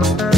Bye.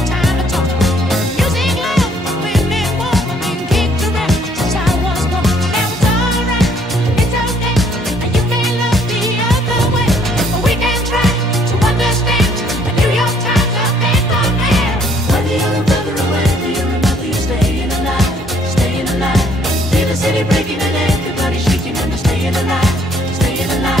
feel alive.